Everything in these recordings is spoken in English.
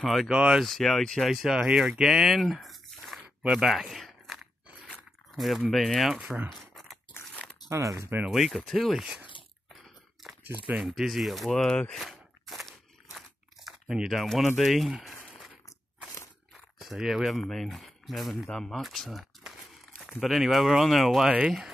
Hi guys, Yowie Chaser here again. We're back. We haven't been out for, I don't know if it's been a week or two weeks. Just been busy at work. And you don't want to be. So yeah, we haven't been, we haven't done much. So. But anyway, we're on our way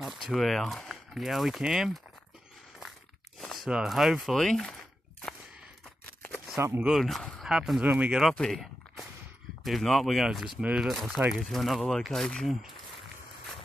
up to our Yowie cam. So hopefully something good happens when we get up here. If not, we're going to just move it. I'll take it to another location.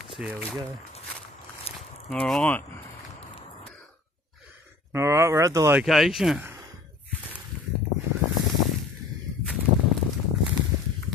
See how we go. Alright. Alright, we're at the location.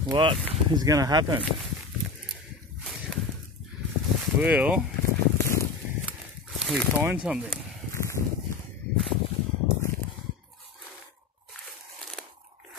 What is going to happen? Will we find something?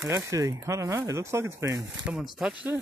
It actually, I don't know, it looks like it's been, someone's touched it.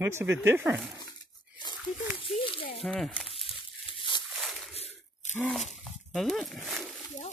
it looks a bit different. You can see there. Yeah. Does it? Yep.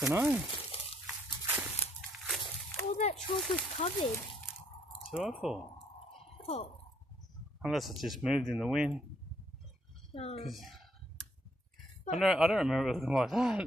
don't know. All that chalk is covered. I thought. Oh. Unless it's just moved in the wind. No. I don't, I don't remember it looking like that.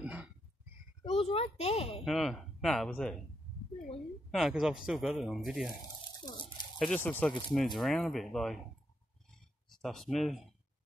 Was right there. No, no, it was there. No, it wasn't. No, because I've still got it on video. Oh. It just looks like it's moved around a bit, like stuff's moved.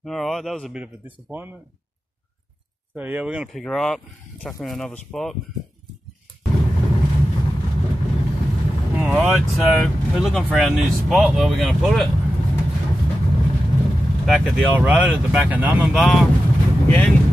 Alright, that was a bit of a disappointment. So yeah, we're gonna pick her up, chuck her in another spot. Alright, so we're looking for our new spot where we're gonna put it. Back at the old road at the back of Numinbah again.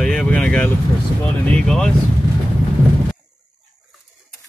So yeah, we're gonna go look for a spot in here guys.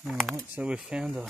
Alright, so we've found a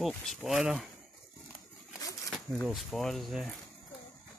oh spider. There's all spiders there.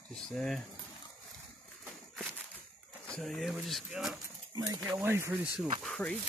Just there. So yeah, we're just gonna make our way through this little creek.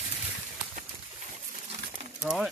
Right,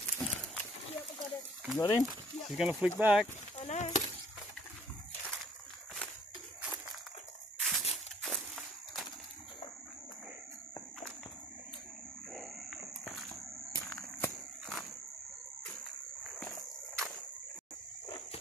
Yep, got it. you got him? He's gonna flick back.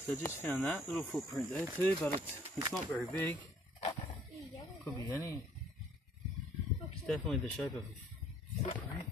I. So just found that little footprint there too, but it's it's not very big. Could be any. It's definitely the shape of a footprint.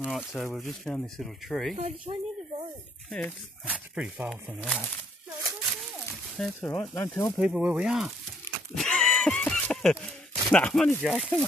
Alright, so we've just found this little tree. Right near the road. Yeah, it's, it's pretty far from the road. No, it's not there. That's alright, don't tell people where we are. no, I'm only joking.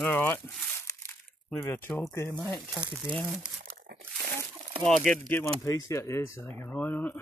Alright. Leave our chalk there, mate. Chuck it down. Oh, get get one piece out there so they can ride on it.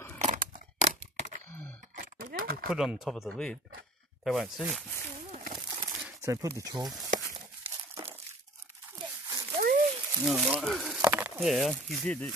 Just put it on the top of the lid. They won't see it. So put the chalk. Alright. Yeah, you did it.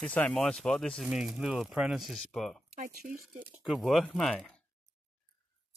This ain't my spot. This is my little apprentice's spot. I choose it. Good work, mate.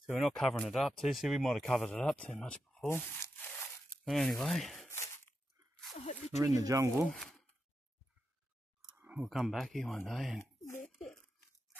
So we're not covering it up too. See, we might have covered it up too much before. Anyway, I hope the we're in the tree jungle. We'll come back here one day and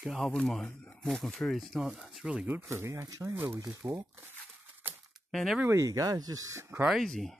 go. I wouldn't mind walking through. It's not. It's really good for here actually, where we just walk. Man, everywhere you go, it's just crazy.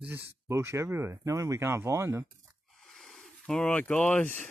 There's just bush everywhere. No, we can't find them. All right, guys.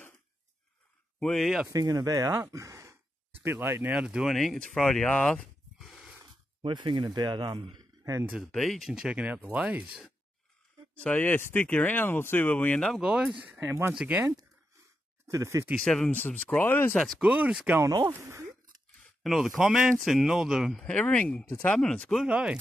We are thinking about. It's a bit late now to do anything. It's Friday half. We're thinking about um heading to the beach and checking out the waves. So yeah, stick around. We'll see where we end up, guys. And once again, to the 57 subscribers, that's good. It's going off. And all the comments and all the everything that's happening, it's good, hey.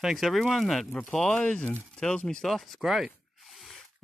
Thanks everyone that replies and tells me stuff. It's great.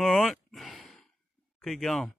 All right, keep going.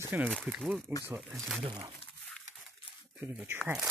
Just gonna have a quick look. Looks like there's a bit of a bit of a trap.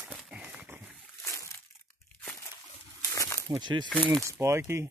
What's this thing? Looks spiky.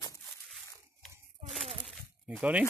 You got him?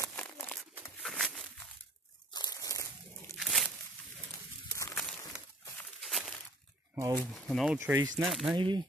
Oh, an old tree snap maybe.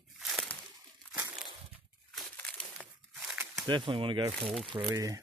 Definitely want to go for a walk through here.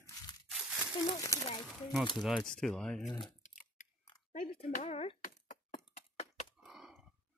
But not today, please. Not today, it's too late. Yeah. Maybe tomorrow.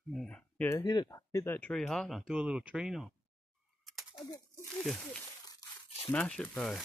Yeah, yeah hit it. Hit that tree harder. Do a little tree knock. Yeah. Smash it, bro.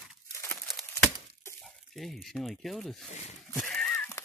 Gee, she nearly killed us.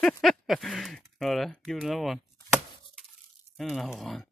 Righto, give it another one. And another one. Oh, that'll do. Get away, son.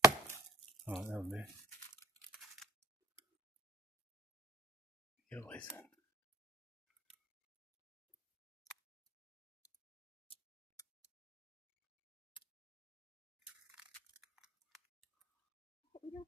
We don't have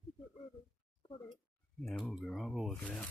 to get rid of put it. Yeah, we'll be right. We'll work it out.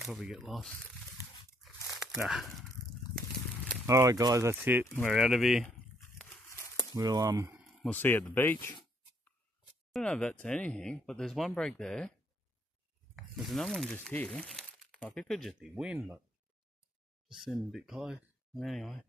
Probably get lost. Nah. Alright guys, that's it. We're out of here. We'll um we'll see you at the beach. I don't know if that's anything, but there's one break there. There's another one just here. Like it could just be wind, but just seemed a bit close. Anyway.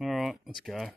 Alright, let's go.